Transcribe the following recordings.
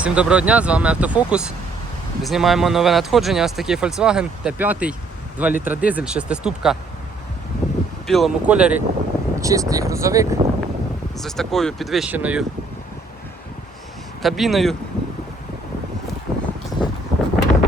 Всім доброго дня, з вами Автофокус. Знімаємо нове надходження. Ось такий Volkswagen T5, 2 літра дизель, 6-ступка в білому кольорі, чистий грузовик з ось такою підвищеною кабіною.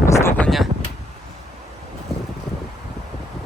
Оздоблення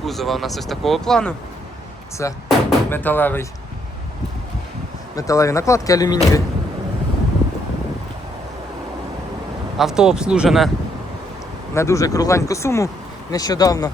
кузова у нас ось такого плану. Це металевий, металеві накладки алюмінієві. Авто обслужене на дуже кругленьку суму нещодавно.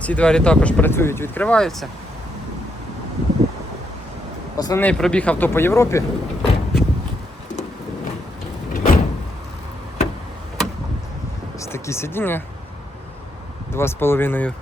Ці двері також працюють, відкриваються. Основний пробіг авто по Європі. Ось такі сидіння. Два з половиною.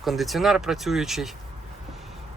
Кондиціонер працюючий,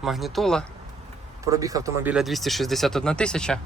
магнітола. Пробіг автомобіля 261 тисяча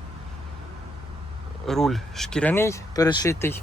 руль шкіряний перешитий.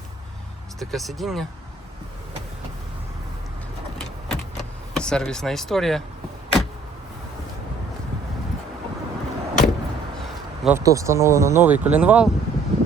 Ось таке сидіння. Сервісна історія. В авто встановлено новий колінвал.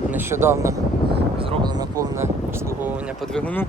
Нещодавно зроблено повне обслуговування по двигуну.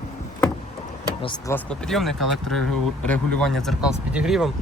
У нас два склопідйомника, електрорегулювання дзеркал з підігрівом.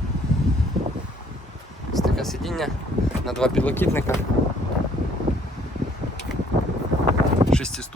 Ось таке сидіння на два підлокітника.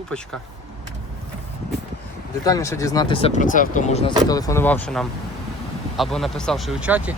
Шестиступочка. Детальніше дізнатися про це авто можна зателефонувавши нам або написавши у чаті.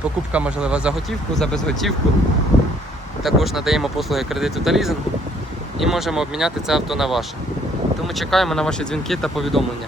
Покупка можлива за готівку, за безготівку. Також надаємо послуги кредиту та лізингу і можемо обміняти це авто на ваше. Тому чекаємо на ваші дзвінки та повідомлення.